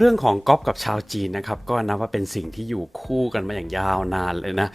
เรื่องของก๊อปกับชาวจีนนะครับก็นับว่าเป็นสิ่งที่อยู่คู่กันมาอย่างยาวนานเลยนะ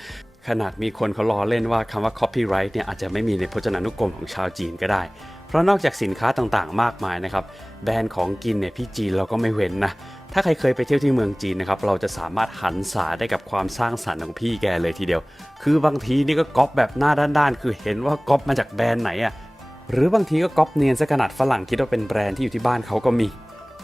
ขนาดมีคนเขาล้อเล่นว่าคำว่า copyright เนี่ยอาจจะไม่มีในพจนานุกรมของชาวจีนก็ได้ เพราะนอกจากสินค้าต่างๆ มากมายนะครับแบรนด์ของกินเนี่ยพี่จีนเราก็ไม่เว้นนะถ้าใครเคยไปเที่ยวที่เมืองจีนนะครับเราจะสามารถหันษาได้กับความสร้างสรรค์ของพี่แกเลยทีเดียว คือบางทีนี่ก็ก๊อปแบบหน้าด้านๆ คือเห็นว่าก๊อปมาจากแบรนด์ไหนอะหรือบางทีก็ก๊อปเนียนซะขนาดฝรั่งคิดว่าเป็นแบรนด์ที่อยู่ที่บ้านเขาก็มี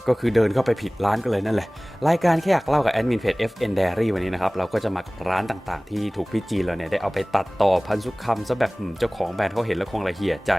ก็คือเดินเข้าไปผิดร้านกันเลยนั่นแหละ รายการแค่อยากเล่ากับแอดมินเพจ FN Diary วันนี้นะครับ เราก็จะมากับร้านต่างๆ ที่ถูกพี่จีนเราเนี่ยได้เอาไปตัดต่อพันธุกคำซะแบบเจ้าของแบรนด์เขาเห็นแล้วคงละเหี่ยใจ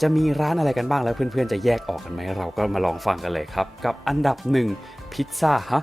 จะมีร้านอะไรกันบ้างแล้วเพื่อนๆจะแยกออกกันไหมเราก็มาลองฟังกันเลยครับ กับอันดับหนึ่งพิซซ่าฮะ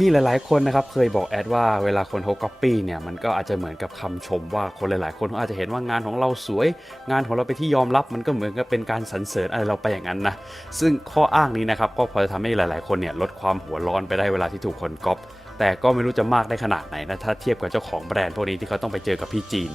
มีหลาย ๆ คนนะครับเคยบอกแอดว่าเวลาคนเขาก๊อปปี้เนี่ยมันก็อาจจะเหมือนกับคำชมว่าคนหลาย ๆ คนเขาอาจจะเห็นว่างานของเราสวย งานของเราไปที่ยอมรับมันก็เหมือนกับเป็นการสรรเสริญอะไรเราไปอย่างนั้นนะซึ่งข้ออ้างนี้นะครับก็พอจะทำให้หลาย ๆ คนเนี่ยลดความหัวร้อนไปได้เวลาที่ถูกคนก๊อปแต่ก็ไม่รู้จะมากได้ขนาดไหนนะถ้าเทียบกับเจ้าของแบรนด์พวกนี้ที่เขาต้องไปเจอกับพี่จีน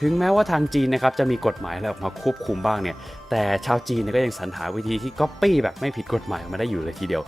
ถึงแม้ว่าทางจีนนะครับจะมีกฎหมายอะไรออกมาควบคุมบ้างเนี่ยแต่ชาวจีนก็ยังสรรหาวิธีที่ก๊อปปี้แบบไม่ผิดกฎหมายออกมาได้อยู่เลยทีเดียว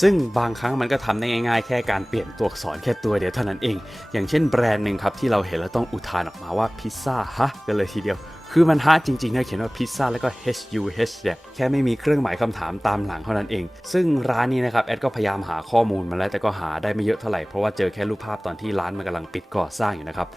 ซึ่งบางครั้งมันก็ทำได้ง่ายๆ แค่การเปลี่ยนตัวอักษรแค่ตัวเดียวเท่านั้นเอง อย่างเช่นแบรนด์หนึ่งครับที่เราเห็นแล้วต้องอุทานออกมาว่าพิซซ่าฮะกันเลยทีเดียว คือมันฮะจริงๆเนะเขียนว่าพิซซ่าแล้วก็ H U H เนี่ยแค่ไม่มีเครื่องหมายคำถามตามหลังเท่านั้นเอง ซึ่งร้านนี้นะครับแอดก็พยายามหาข้อมูลมาแล้วแต่ก็หาได้ไม่เยอะเท่าไหร่เพราะว่าเจอแค่รูปภาพตอนที่ร้านมันกำลังปิดก่อสร้างอยู่นะครับ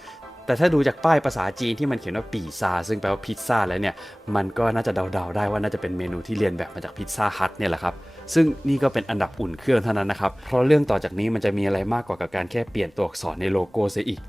แต่ถ้าดูจากป้ายภาษาจีนที่มันเขียนว่าปีซาซึ่งแปลว่าพิซซ่าแล้วเนี่ย มันก็น่าจะเดาๆได้ว่าน่าจะเป็นเมนูที่เรียนแบบมาจากพิซซ่าฮัทเนี่ยแหละครับ ซึ่งนี่ก็เป็นอันดับอุ่นเครื่องเท่านั้นนะครับ เพราะเรื่องต่อจากนี้มันจะมีอะไรมากกว่ากับการแค่เปลี่ยนตัวอักษรในโลโก้เสียอีก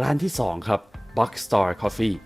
ร้านที่ 2 ครับ Buckstar Coffee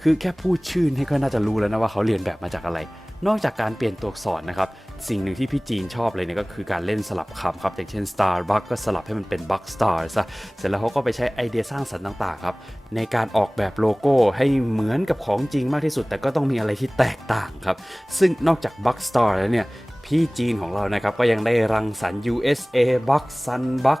คือแค่พูดชื่อนี่ก็น่าจะรู้แล้วนะว่าเขาเรียนแบบมาจากอะไร นอกจากการเปลี่ยนตัวอักษรนะครับ สิ่งหนึ่งที่พี่จีนชอบเลยเนี่ยก็คือการเล่นสลับคำครับ อย่างเช่น Starbucks ก็สลับให้มันเป็น Buckstar ซะ เสร็จแล้วเขาก็ไปใช้ไอเดียสร้างสรรค์ต่างๆครับ ในการออกแบบโลโก้ให้เหมือนกับของจริงมากที่สุด แต่ก็ต้องมีอะไรที่แตกต่างครับ ซึ่งนอกจาก Buckstar แล้วเนี่ยพี่จีนของเรานะครับ ก็ยังได้รังสรรค์ USA Buck Sun Buck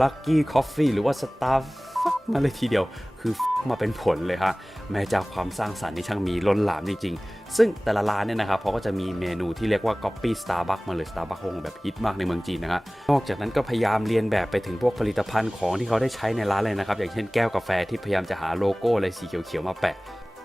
Lucky Coffee หรือว่า Star ฟักมาเลยทีเดียว คือมาเป็นผลเลยฮะ แม้จะความสร้างสรรค์นี่ช่างมีล้นหลามจริงๆ ซึ่งแต่ละร้านเนี่ยนะครับเขาก็จะมีเมนูที่เรียกว่า Copy Starbucks มาเลย Starbucks คงแบบฮิตมากในเมืองจีนนะฮะนอกจากนั้นก็พยายามเรียนแบบไปถึงพวกผลิตภัณฑ์ของที่เขาได้ใช้ในร้านเลยนะครับ อย่างเช่นแก้วกาแฟที่พยายามจะหาโลโก้อะไรสีเขียวๆมาแปะ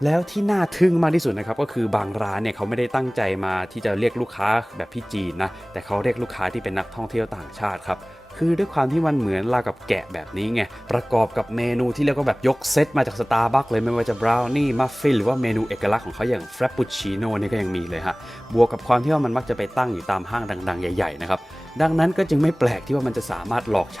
แล้วที่น่าทึ่งมากที่สุดนะครับก็คือบางร้านเนี่ยเขาไม่ได้ตั้งใจมาที่จะเรียกลูกค้าแบบพี่จีนนะแต่เขาเรียกลูกค้าที่เป็นนักท่องเที่ยวต่างชาติครับคือด้วยความที่มันเหมือนลากับแกะแบบนี้ไง ประกอบกับเมนูที่เรียกว่าแบบยกเซตมาจากสตาร์บัคเลยไม่ว่าจะบราวนี่มัฟฟินหรือว่าเมนูเอกลักษณ์ของเขาอย่างฟรปปูชิโน่นี่ก็ยังมีเลยฮะ บวกกับความที่ว่ามันมักจะไปตั้งอยู่ตามห้างดังๆ ใหญ่ๆนะครับ ดังนั้นก็จึงไม่แปลกที่ว่ามันจะสามารถหลอกช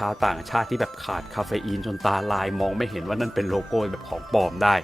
าวต่างชาติที่แบบขาดคาเฟอีนจนตาลายมองไม่เห็นว่านั่นเป็นโลโก้แบบของปลอมได้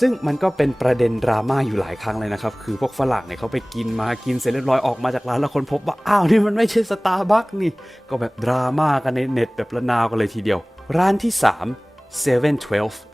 ซึ่งมันก็เป็นประเด็นดราม่าอยู่หลายครั้งเลยนะครับ คือพวกฝรั่งเนี่ยเขาไปกินมากินเสร็จเรียบร้อยออกมาจากร้านแล้วคนพบว่า อ้าวนี่มันไม่ใช่สตาร์บัคนี่ ก็แบบดราม่ากันในเน็ตแบบระนาวกันเลยทีเดียว ร้านที่ 3 7 12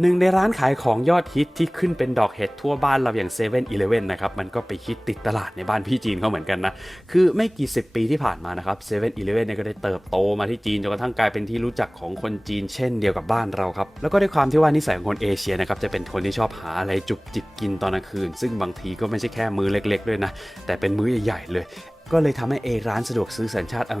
หนึ่งในร้านขายของยอดฮิตที่ขึ้นเป็นดอกเห็ดทั่วบ้านเราอย่าง7 e เ e ่ e อนะครับ มันก็ไปฮิตติดตลาดในบ้านพี่จีนเขาเหมือนกันนะ คือไม่กี่สิบปีที่ผ่านมานะครับ7 e เ e ่ e เนี่ยก็ได้เติบโตมาที่จีนจนกระทั่งกลายเป็นที่รู้จักของคนจีนเช่นเดียวกับบ้านเราครับ แล้วก็ด้วยความที่ว่านิสัยของคนเอเชียนะครับจะเป็นคนที่ชอบหาอะไรจุบจิบกินตอนกลางคืน ซึ่งบางทีก็ไม่ใช่แค่มื้อเล็ก ๆ ด้วยนะ แต่เป็นมื้อใหญ่ๆเลยก็เลยทำให้เอร้านสะดวกซื้อสัญชาติอเ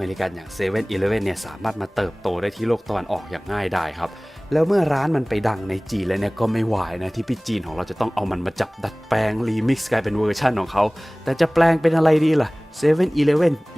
มริกันอย่าง7 e เ e ่ e เนี่ยสามารถมาเติบโตได้ที่โลกตะวันออกอย่างง่ายดายครับ แล้วเมื่อร้านมันไปดังในจีนแล้วเนี่ยก็ไม่ไหวนะที่พี่จีนของเราจะต้องเอามันมาจับดัดแปลงรีมิกซ์กลายเป็นเวอร์ชันของเขา แต่จะแปลงเป็นอะไรดีล่ะ7 e เ e ่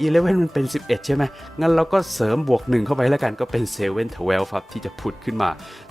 e 11มันเป็น 11 ใช่ไหม งั้นเราก็เสริมบวกหนึ่งเข้าไปแล้วกันก็เป็น7 12ครับที่จะผุดขึ้นมา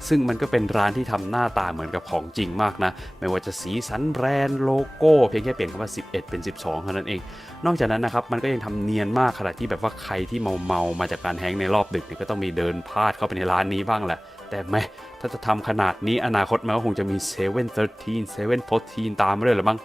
ซึ่งมันก็เป็นร้านที่ทำหน้าตาเหมือนกับของจริงมากนะ ไม่ว่าจะสีสันแบรนด์โลโก้เพียงแค่เปลี่ยนคำว่า 11 เป็น 12เท่านั้นเอง นอกจากนั้นนะครับ มันก็ยังทำเนียนมากขนาดที่แบบว่าใครที่เมาเมามาจากการแฮงก์ในรอบดึกเนี่ยก็ต้องมีเดินพลาดเข้าไปในร้านนี้บ้างแหละ แต่แม่ถ้าจะทำขนาดนี้อนาคตมันก็คงจะมี 7 13 7 14 ตามมาเลยหรือมั้ง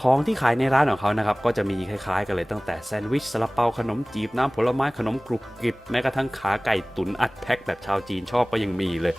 ของที่ขายในร้านของเขานะครับก็จะมีคล้ายๆ กันเลยตั้งแต่แซนด์วิชซาลาเปาขนมจีบน้ำผลไม้ขนมกรุบกริบแม้กระทั่งขาไก่ตุ๋นอัดแพ็คแบบชาวจีนชอบก็ยังมีเลย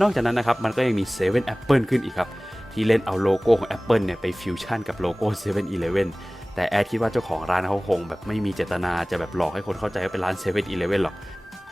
นอกจากนั้นนะครับมันก็ยังมี7 e เ e ่ e อขึ้นอีกครับ ที่เล่นเอาโลโก้ของ Apple เนี่ยไปฟิวชั่นกับโลโก้7 e เ e ่ e อแต่แอดคิดว่าเจ้าของร้านเขาคงแบบไม่มีเจตนาจะแบบหลอกให้คนเข้าใจว่าเป็นร้าน7 e เ e ่ e หรอก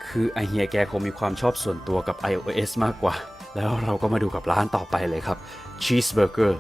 คือไอเฮียแกคงมีความชอบส่วนตัวกับ iOS มากกว่า แล้วเราก็มาดูกับร้านต่อไปเลยครับ Cheeseburger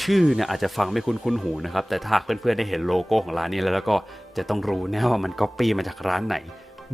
ชื่อเนี่ยอาจจะฟังไม่คุ้นคุ้นหูนะครับ แต่ถ้าเพื่อนๆได้เห็นโลโก้ของร้านนี้แล้วแล้วก็จะต้องรู้แน่ว่ามันก๊อปปี้มาจากร้านไหน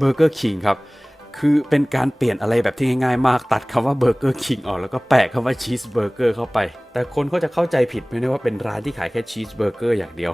Burger King ครับ คือเป็นการเปลี่ยนอะไรแบบที่ง่ายๆมากตัดคำว่า Burger King ออกแล้วก็แปะคำว่า Cheeseburger เข้าไป แต่คนก็จะเข้าใจผิดไม่ได้ว่าเป็นร้านที่ขายแค่ Cheeseburger อย่างเดียว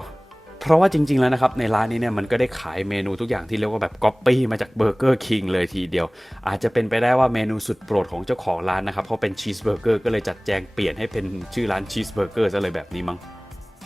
เพราะว่าจริง ๆ แล้วนะครับ ในร้านนี้เนี่ยมันก็ได้ขายเมนูทุกอย่างที่เรียกว่าแบบก๊อปปี้มาจากเบอร์เกอร์คิงเลยทีเดียว อาจจะเป็นไปได้ว่าเมนูสุดโปรดของเจ้าของร้านนะครับเขาเป็นชีสเบอร์เกอร์ก็เลยจัดแจงเปลี่ยนให้เป็นชื่อร้านชีสเบอร์เกอร์ซะเลยแบบนี้มั้ง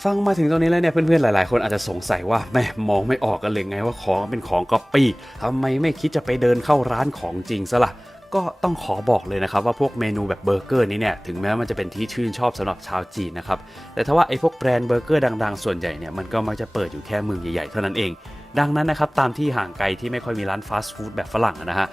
ฟังมาถึงตรงนี้แล้วเนี่ยเพื่อนๆหลายๆ คนอาจจะสงสัยว่าแม่มองไม่ออกกันเลยไงว่าของเป็นของก๊อปปี้ทำไมไม่คิดจะไปเดินเข้าร้านของจริงซะล่ะ ก็ต้องขอบอกเลยนะครับว่าพวกเมนูแบบเบอร์เกอร์นี้เนี่ยถึงแม้มันจะเป็นที่ชื่นชอบสำหรับชาวจีนนะครับแต่ถ้าว่าไอ้พวกแบรนด์เบอร์เกอร์ดังๆ ส่วนใหญ่เนี่ยมันก็มักจะเปิดอยู่แค่เมืองใหญ่ๆเท่านั้นเอง ดังนั้นนะครับตามที่ห่างไกลที่ไม่ค่อยมีร้านฟาสต์ฟู้ดแบบฝรั่งนะฮะ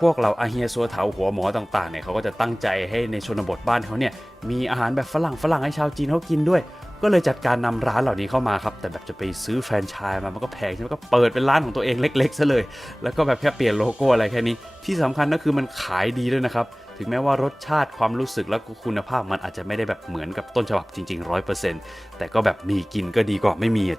พวกเราอาเฮียซัวเถาหัวหมอต่างๆเนี่ยเขาก็จะตั้งใจให้ในชนบทบ้านเขาเนี่ยมีอาหารแบบฝรั่งฝรั่งให้ชาวจีนเขากินด้วย ก็เลยจัดการนำร้านเหล่านี้เข้ามาครับ แต่แบบจะไปซื้อแฟรนไชส์มามันก็แพงใช่ไหมก็เปิดเป็นร้านของตัวเองเล็กๆซะเลย แล้วก็แบบแค่เปลี่ยนโลโก้อะไรแค่นี้ ที่สำคัญก็คือมันขายดีด้วยนะครับถึงแม้ว่ารสชาติความรู้สึกและคุณภาพมันอาจจะไม่ได้แบบเหมือนกับต้นฉบับจริง ๆ 100%แต่ก็แบบมีกินก็ดีกว่าไม่มีอะ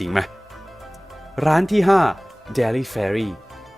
จริงไหมร้านที่ 5 Dairy Fairy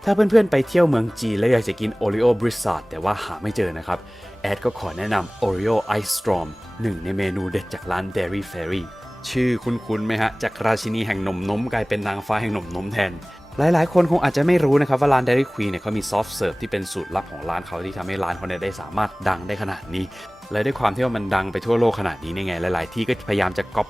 ถ้าเพื่อนๆไปเที่ยวเมืองจีนแล้วอยากจะกิน Oreo Blizzard แต่ว่าหาไม่เจอนะครับ แอดก็ขอแนะนำ Oreo Ice Storm หนึ่งในเมนูเด็ดจากร้าน Dairy Fairy ชื่อคุ้นๆไหมฮะ จากราชินีแห่งนมนมกลายเป็นนางฟ้าแห่งนมนมแทน หลายๆ คนคงอาจจะไม่รู้นะครับว่าร้าน Dairy Queen เนี่ยเขามีซอฟต์เสิร์ฟที่เป็นสูตรลับของร้านเขาที่ทำให้ร้านเขาเนี่ยได้สามารถดังได้ขนาดนี้และด้วยความที่ว่ามันดังไปทั่วโลกขนาดนี้เนี่ยไง หลาย ๆ ที่ก็พยายามจะก๊อป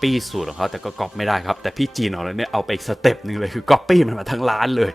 ปี้สูตรของเขาแต่ก็ก๊อปไม่ได้ครับ แต่พี่จีนของเราเนี่ยเอาไปอีกสเต็ปหนึ่งเลยคือก๊อปปี้มันมาทั้งร้านเลย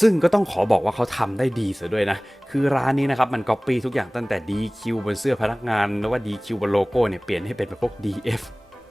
ซึ่งก็ต้องขอบอกว่าเขาทำได้ดีเสียด้วยนะ คือร้านนี้นะครับ มันก๊อปปี้ทุกอย่างตั้งแต่ DQ บนเสื้อพนักงานหรือว่า DQ บนโลโก้เนี่ย เปลี่ยนให้เป็นแบบพวก DF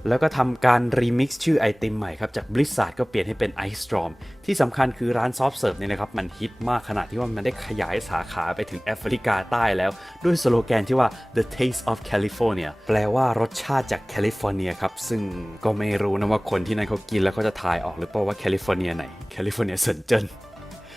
แล้วก็ทำการรีมิกซ์ชื่อไอติมใหม่ครับ จาก Blizzard ก็เปลี่ยนให้เป็น Ice Storm ที่สำคัญคือร้านซอฟต์เสิร์ฟเนี่ยนะครับ มันฮิตมากขนาดที่ว่ามันได้ขยายสาขาไปถึงแอฟริกาใต้แล้ว ด้วยสโลแกนที่ว่า the taste of California แปลว่ารสชาติจากแคลิฟอร์เนียครับ ซึ่งก็ไม่รู้นะว่าคนที่นั่นเขากินแล้วเขาจะทายออกหรือเปล่าว่าแคลิฟอร์เนียไหนแคลิฟอร์เนียเซนเจน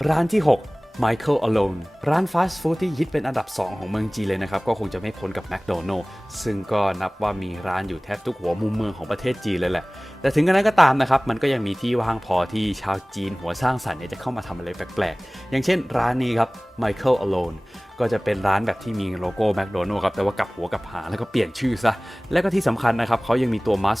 ร้านที่ 6 Michael Alone ร้านฟาสต์ฟู้ดที่ฮิตเป็นอันดับ 2 ของเมืองจีนเลยนะครับ ก็คงจะไม่พ้นกับ McDonald's ซึ่งก็นับว่ามีร้านอยู่แทบทุกหัวมุมเมืองของประเทศจีนเลยแหละ แต่ถึงกระนั้นก็ตามนะครับ มันก็ยังมีที่ว่างพอที่ชาวจีนหัวสร้างสรรค์เนี่ยจะเข้ามาทำอะไรแปลกๆ อย่างเช่นร้านนี้ครับ Michael Alone ก็จะเป็นร้านแบบที่มีโลโก้ McDonald's ครับแต่ว่ากลับหัวกลับหางแล้วก็เปลี่ยนชื่อซะ และก็ที่สำคัญนะครับเขายังมีตัวมาส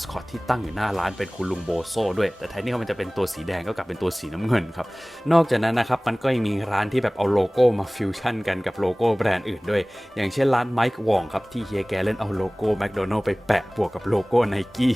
คอตที่ตั้งอยู่หน้าร้านเป็นคุณลุงโบโซด้วย แต่แทนที่เขามันจะเป็นตัวสีแดงก็กลับเป็นตัวสีน้ำเงินครับนอกจากนั้นนะครับมันก็ยังมีร้านที่แบบเอาโลโก้มาฟิวชั่นกันกับโลโก้แบรนด์อื่นด้วย อย่างเช่นร้านไมค์วองครับที่เฮียแกเล่นเอาโลโก้ McDonald's ไปแปะบวกกับโลโก้ไนกี้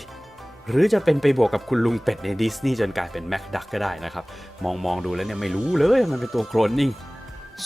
หรือจะเป็นไปบวกกับคุณลุงเป็ดในดิสนีย์จนกลายเป็นแม็กดักก็ได้นะครับ มองมองดูแล้วเนี่ยไม่รู้เลยมันเป็นตัวโคลนนิ่ง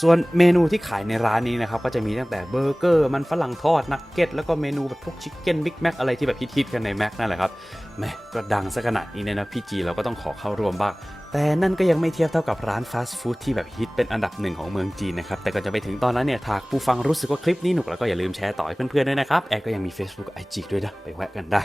ส่วนเมนูที่ขายในร้านนี้นะครับก็จะมีตั้งแต่เบอร์เกอร์มันฝรั่งทอดนักเก็ตแล้วก็เมนูแบบพวกชิคเก้นบิ๊กแม็กอะไรที่แบบฮิตๆกันในแม็กนั่นแหละครับแม่ก็ดังซะขนาดนี้เนี่ยนะพี่จีเราก็ต้องขอเข้าร่วมบ้าง แต่นั่นก็ยังไม่เทียบเท่ากับร้านฟาสต์ฟู้ดที่แบบฮิตเป็นอันดับหนึ่งของเมืองจีนนะครับแต่ก่อนจะไปถึงตอนนั้นเนี่ยถ้าผู้ฟังรู้สึกว่าคลิปนี้หนุกแล้วก็อย่าลืมแชร์ต่อให้เพื่อนๆด้วยนะครับแอร์ก็ยังมี Facebook IG ด้วยนะไปแวะกันได้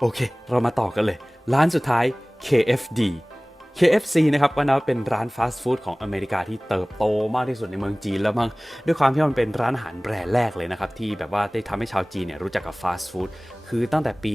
โอเค เรามาต่อกันเลย ร้านสุดท้าย KFD KFC นะครับก็นับเป็นร้านฟาสต์ฟู้ดของอเมริกาที่เติบโตมากที่สุดในเมืองจีนแล้วมั้งด้วยความที่มันเป็นร้านอาหารแบรนด์แรกเลยนะครับ ที่แบบว่าได้ทำให้ชาวจีนเนี่ยรู้จักกับฟาสต์ฟู้ดคือตั้งแต่ปี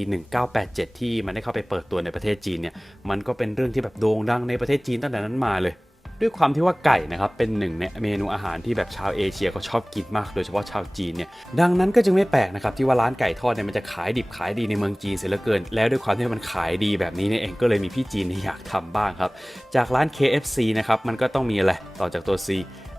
1987 ที่มันได้เข้าไปเปิดตัวในประเทศจีนเนี่ยมันก็เป็นเรื่องที่แบบโด่งดังในประเทศจีนตั้งแต่นั้นมาเลย ด้วยความที่ว่าไก่นะครับเป็นหนึ่งในเมนูอาหารที่แบบชาวเอเชียเขาชอบกินมาก โดยเฉพาะชาวจีนเนี่ยดังนั้นก็จึงไม่แปลกนะครับที่ว่าร้านไก่ทอดเนี่ยมันจะขายดิบขายดีในเมืองจีนเสียเหลือเกิน แล้วด้วยความที่มันขายดีแบบนี้เนี่ยเองก็เลยมีพี่จีนอยากทำบ้างครับ จากร้าน KFC นะครับมันก็ต้องมีอะไรต่อจากตัว C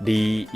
D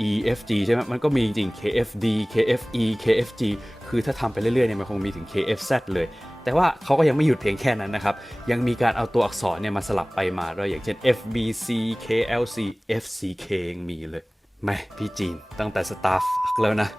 E F G ใช่ไหมมันก็มีจริง KFD KFE KFG คือถ้าทำไปเรื่อยๆเนี่ยมันคงมีถึง KFZ เลย แต่ว่าเขาก็ยังไม่หยุดเพียงแค่นั้นนะครับ ยังมีการเอาตัวอักษรเนี่ยมาสลับไปมาด้วยอย่างเช่น FBC KLC FCK ยังมีเลยไม่พี่จีนตั้งแต่สตาร์ฟักแล้วนะ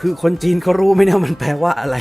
คือคนจีนเขารู้ไหมเนี่ยมันแปลว่าอะไร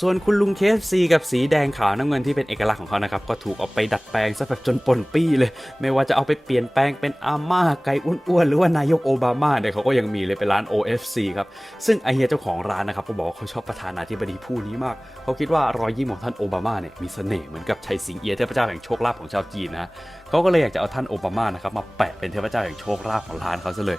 ส่วนคุณลุง KFC กับสีแดงขาวน้ำเงินที่เป็นเอกลักษณ์ของเขานะครับ ก็ถูกเอาไปดัดแปลงซะแบบจนปนปี้เลย ไม่ว่าจะเอาไปเปลี่ยนแปลงเป็นอาม่าไก่อ้วนๆ หรือว่านายกโอบามาเนี่ยเขาก็ยังมีเลยเป็นร้าน OFC ครับ ซึ่งไอเฮียเจ้าของร้านนะครับ ก็บอกว่าเขาชอบประธานาธิบดีผู้นี้มาก เขาคิดว่ารอยยิ้มของท่านโอบามาเนี่ยมีเสน่ห์เหมือนกับชัยสิงเอียเทพเจ้าแห่งโชคลาภของชาวจีนนะเขาก็เลยอยากจะเอาท่านโอบามานะครับมาแปะเป็นเทพเจ้าแห่งโชคลาภของร้านเขาซะเลย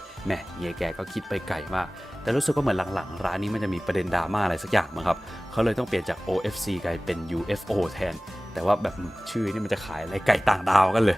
แหมเฮียแกก็คิดไปไกลมาก แต่รู้สึกว่าเหมือนหลังๆ ร้านนี้มันจะมีประเด็นดราม่าอะไรสักอย่างมั้งครับเขาเลยต้องเปลี่ยนจาก OFC กลายเป็น UFO แทน แต่ว่าแบบชื่อนี่มันจะขายอะไรไก่ต่างดาวกันเลย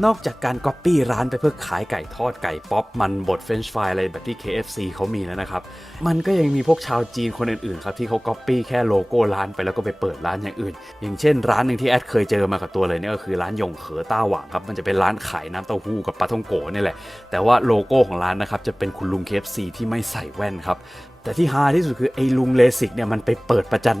นอกจากการก๊อปปี้ร้านไปเพื่อขายไก่ทอดไก่ป๊อปมันบดเฟรนช์ฟรายอะไรแบบที่ KFC เขามีแล้วนะครับ มันก็ยังมีพวกชาวจีนคนอื่นๆครับที่เขาก๊อปปี้แค่โลโก้ร้านไปแล้วก็ไปเปิดร้านอย่างอื่น อย่างเช่น ร้านหนึ่งที่แอดเคยเจอมากับตัวเลยเนี่ยก็คือร้านยงเขอต้าหว่างครับมันจะเป็นร้านขายน้ำเต้าหู้กับปลาท่องโกนี่แหละ แต่ว่าโลโก้ของร้านนะครับจะเป็นคุณลุง KFC ที่ไม่ใส่แว่นครับแต่ที่ฮาที่สุดคือไอ้ลุงเลสิกเนี่ยมันไปเปิดประจัน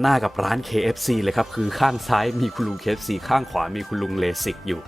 หน้ากับร้าน KFC เลยครับคือข้างซ้ายมีคุณลุง KFC ข้างขวามีคุณลุงเลสิกอยู่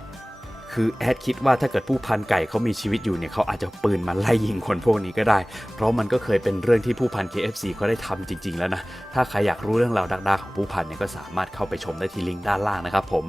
คือแอดคิดว่าถ้าเกิดผู้พันไก่เขามีชีวิตอยู่เนี่ยเขาอาจจะปืนมาไล่ยิงคนพวกนี้ก็ได้ เพราะมันก็เคยเป็นเรื่องที่ผู้พัน KFC เขาได้ทำจริง ๆ แล้วนะ ถ้าใครอยากรู้เรื่องราวดักๆของผู้พันเนี่ยก็สามารถเข้าไปชมได้ที่ลิงก์ด้านล่างนะครับผม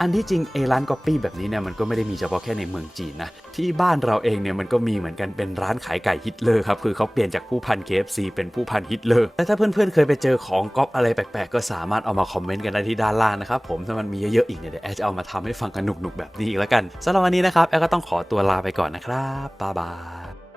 อันที่จริงไอ้ร้านก๊อปปี้แบบนี้เนี่ยมันก็ไม่ได้มีเฉพาะแค่ในเมืองจีนนะที่บ้านเราเองเนี่ยมันก็มีเหมือนกันเป็นร้านขายไก่ฮิตเลอร์ครับคือเขาเปลี่ยนจากผู้พัน KFC เป็นผู้พันฮิตเลอร์และถ้าเพื่อนๆเคยไปเจอของก๊อปอะไรแปลกๆก็สามารถเอามาคอมเมนต์กันได้ที่ด้านล่างนะครับผมถ้ามันมีเยอะๆอีกเนี่ยเดี๋ยวแอดจะเอามาทำให้ฟังกันหนุกๆแบบนี้อีกแล้วกันสำหรับวันนี้นะครับแอดก็ต้องขอตัวลาไปก่อนนะครับบ๊ายบาย